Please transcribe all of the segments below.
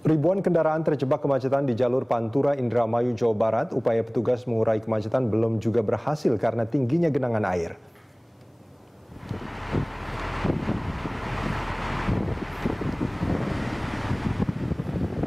Ribuan kendaraan terjebak kemacetan di jalur Pantura Indramayu, Jawa Barat. Upaya petugas mengurai kemacetan belum juga berhasil karena tingginya genangan air.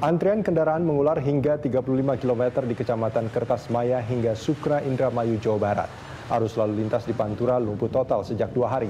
Antrian kendaraan mengular hingga 35 km di Kecamatan Kertasmaya hingga Sukra Indramayu, Jawa Barat. Arus lalu lintas di Pantura lumpuh total sejak dua hari.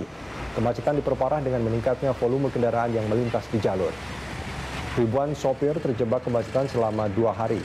Kemacetan diperparah dengan meningkatnya volume kendaraan yang melintas di jalur. Ribuan sopir terjebak kemacetan selama dua hari.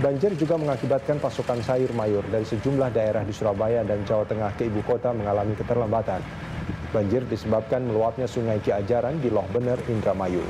Banjir juga mengakibatkan pasokan sayur mayur dari sejumlah daerah di Surabaya dan Jawa Tengah ke ibu kota mengalami keterlambatan. Banjir disebabkan meluapnya sungai Ciajaran di Loh Bener, Indramayu.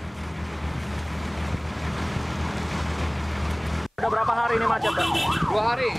Udah berapa hari ini macet, Pak? Dua hari.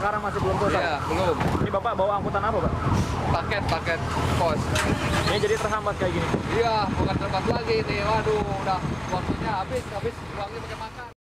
Sekarang masih belum selesai? Iya, belum. Ini Bapak bawa angkutan apa, Pak? Paket, paket kos. Ini jadi terhambat kayak gini. Iya, bukan tempat lagi nih. Waduh, udah waktunya habis, habis uangnya pakai makan.